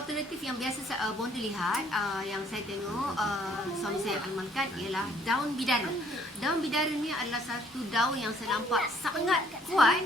alternatif yang biasa saya uh, bonda lihat uh, yang saya tengok uh, suami saya amalkan ialah daun bidara. Daun bidara ni adalah satu daun yang saya nampak sangat kuat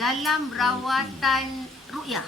dalam rawatan ruqyah.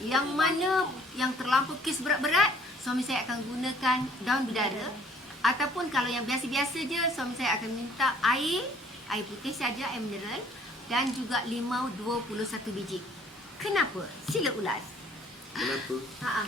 Yang mana yang terlampau kes berat-berat, suami saya akan gunakan daun bidara ataupun kalau yang biasa-biasa je suami saya akan minta air, air putih saja, air mineral dan juga limau 21 biji. Kenapa? Sila ulas. Kenapa? Ha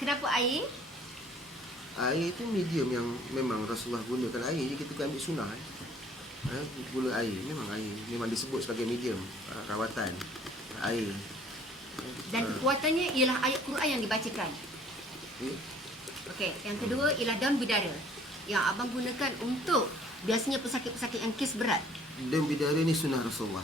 Kenapa air? Air itu medium yang memang Rasulullah gunakan air je kita kan ambil sunnah eh. Ha, guna air memang air memang disebut sebagai medium uh, rawatan air. Dan kekuatannya ialah ayat Quran yang dibacakan. Eh, Okey, yang kedua ialah daun bidara yang abang gunakan untuk biasanya pesakit-pesakit yang kes berat. daun bidara ni sunnah Rasulullah.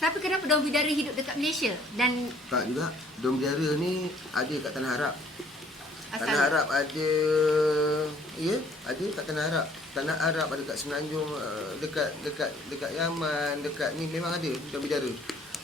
Tapi kenapa daun bidara hidup dekat Malaysia dan Tak juga daun bidara ni ada kat tanah Arab. asal Tanah Arab ada ya, ada kat tanah Arab. Tanah Arab ada kat Semenanjung uh, dekat dekat dekat Yaman, dekat ni memang ada daun bidara.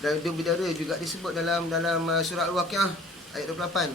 Dan daun bidara juga disebut dalam dalam uh, surah Al-Waqiah ayat 28.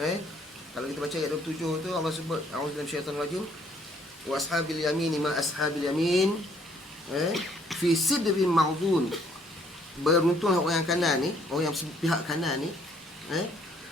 Eh? Kalau kita baca ayat 27 tu Allah sebut auzubillahi minasyaitanir rajim. Wa ashabil yamin ma ashabil yamin. Eh? Fi sidrin ma'dun. Beruntunglah orang yang kanan ni, orang yang pihak kanan ni, eh?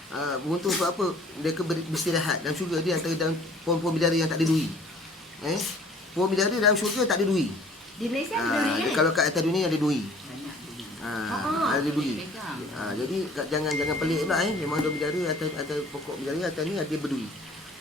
Uh, beruntung sebab apa? Mereka ber- beristirahat dan syurga dia antara dalam pohon-pohon bidara yang tak ada duri. Eh? Pohon bidara dalam syurga tak ada duri. di Malaysia ada Ah, duri kan? kalau kat atas dunia ada duri. Ha, Oh, ada duri. Ha, jadi kat- jangan jangan pelik pula eh. Memang daun bidara atas atas pokok bidara atas ni ada berduri.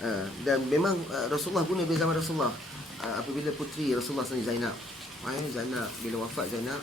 Ha, dan memang uh, Rasulullah guna pada zaman Rasulullah. Uh, apabila puteri Rasulullah sendiri Zainab. Eh, Zainab bila wafat Zainab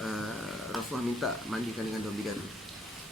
uh, Rasulullah minta mandikan dengan daun bidara.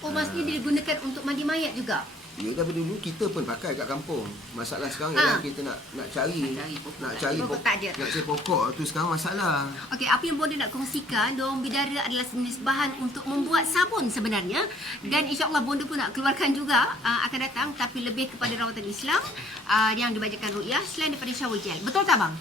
Oh, maksudnya digunakan untuk mandi mayat juga. Ya daripada dulu kita pun pakai kat kampung. Masalah sekarang Ah. ialah kita nak nak cari Cari pokok nak cari pokok, nak cari pokok tu sekarang masalah. Okey, apa yang Bonda nak kongsikan, daun bidara adalah jenis bahan untuk membuat sabun sebenarnya dan insya-Allah Bonda pun nak keluarkan juga uh, akan datang tapi lebih kepada rawatan Islam uh, yang dibacakan ruqyah selain daripada shower gel. Betul tak bang?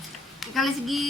Kalau segi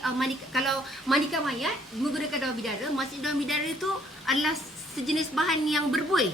uh, mandi kalau mandikan mayat menggunakan daun bidara, maksud daun bidara itu adalah sejenis bahan yang berbuih.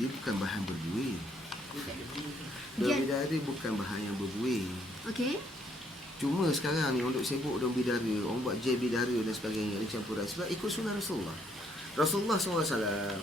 Dia bukan bahan berbuih. Dia- Daun bidara bukan bahan yang berbuih. Okey. Cuma sekarang ni untuk sibuk daun bidara, orang buat gel bidara dan sebagainya, dia campuran sebab ikut sunnah Rasulullah. Rasulullah SAW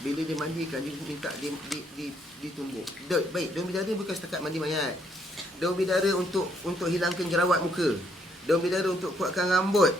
bila dia mandikan dia minta dia di, di, ditumbuk. Da, baik, daun bidara bukan setakat mandi mayat. Daun bidara untuk untuk hilangkan jerawat muka. Daun bidara untuk kuatkan rambut.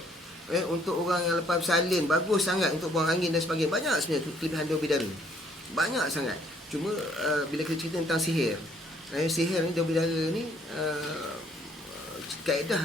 Eh, untuk orang yang lepas bersalin bagus sangat untuk buang angin dan sebagainya. Banyak sebenarnya kelebihan daun bidara. Banyak sangat. Cuma uh, bila kita cerita tentang sihir. Eh, sihir ni daun bidara ni uh, kaedah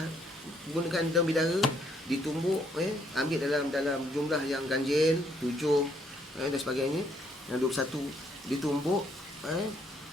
gunakan daun bidara ditumbuk eh ambil dalam dalam jumlah yang ganjil 7 eh, dan sebagainya yang 21 ditumbuk eh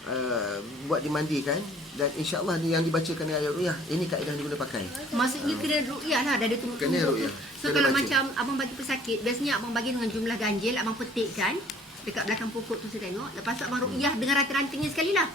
uh, buat dimandikan dan insyaallah ni yang dibacakan di ayat ruqyah ini kaedah yang diguna pakai. Maksudnya kena ruqyah lah Dah ada tumbuk Kena ruqyah. So Kena kalau baca. macam Abang bagi pesakit Biasanya abang bagi dengan jumlah ganjil Abang petikkan Dekat belakang pokok tu saya tengok. Lepas tu abang ruqyah Dengan ranting-rantingnya sekali lah.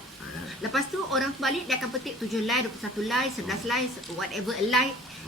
Lepas tu orang tu balik Dia akan petik 7 lay 21 lay 11 lay Whatever a lay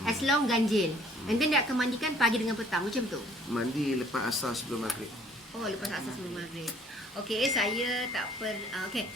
As long ganjil. And then dia akan mandikan Pagi dengan petang Macam tu. Mandi lepas asar sebelum maghrib Oh lepas asas sebelum maghrib. Okey saya tak per uh, Okey.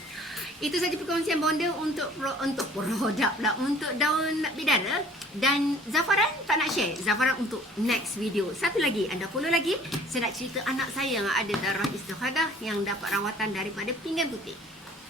Itu saja perkongsian bonda untuk untuk produk pula untuk daun bidara dan zafaran tak nak share. Zafaran untuk next video. Satu lagi anda follow lagi. Saya nak cerita anak saya yang ada darah istikhadah yang dapat rawatan daripada pinggan putih.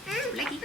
Hmm, lagi